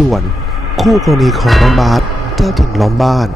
ด่วน คู่กรณีของน้องบาสเจ้าถิ่นล้อมบ้าน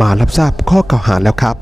มารับทราบข้อกล่าวหาแล้วครับ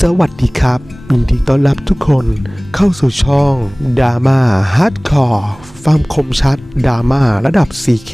สวัสดีครับยินดีต้อนรับทุกคนเข้าสู่ช่องดราม่าฮาร์ดคอร์ฟังคมชัดดราม่าระดับ 4K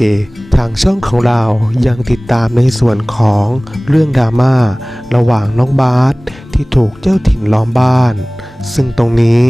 ทางช่องของเรายังติดตามในส่วนของเรื่องดราม่าระหว่างน้องบาสที่ถูกเจ้าถิ่นล้อมบ้าน ซึ่งตรงนี้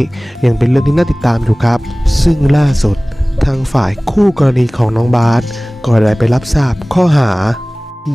ยังเป็นเรื่องที่น่าติดตามอยู่ครับ ซึ่งล่าสุดทางฝ่ายคู่กรณีของน้องบาสก็ได้ไปรับทราบข้อหา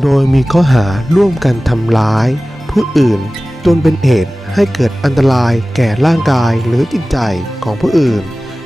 โดยมีข้อหาร่วมกันทำร้าย ผู้อื่นจนเป็นเหตุให้เกิดอันตรายแก่ร่างกายหรือจิตใจของผู้อื่น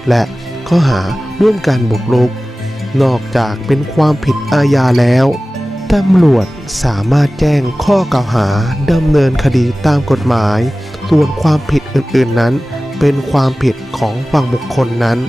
และข้อหาร่วมกันบุกรุก นอกจากเป็นความผิดอาญาแล้ว ตำรวจสามารถแจ้งข้อกล่าวหาดำเนินคดีตามกฎหมาย ส่วนความผิดอื่นๆนั้น เป็นความผิดของฝั่งบุคคลนั้น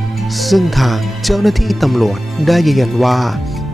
ซึ่งทางเจ้าหน้าที่ตำรวจได้ยืนยันว่า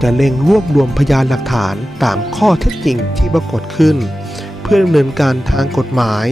จะเร่งรวบรวมพยานหลักฐานตามข้อเท็จจริงที่ปรากฏขึ้น เพื่อดำเนินการทางกฎหมาย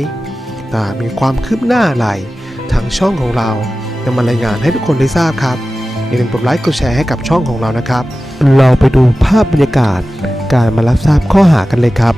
แต่มีความคืบหน้าอะไรทางช่องของเราจะมารายงานให้ทุกคนได้ทราบครับอย่าลืมกดไลค์กดแชร์ให้กับช่องของเรานะครับ เราไปดูภาพบรรยากาศ การมารับทราบข้อหากันเลยครับ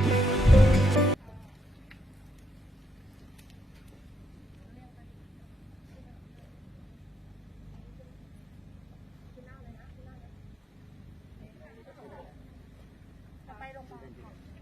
ไปโรงพยาบาล